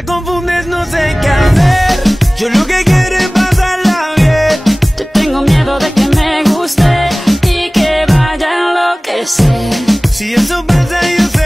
Te confundes, no sé qué hacer. Yo lo que quiero es pasarla bien. Yo tengo miedo de que me guste y que vaya a enloquecer. Si eso pasa, yo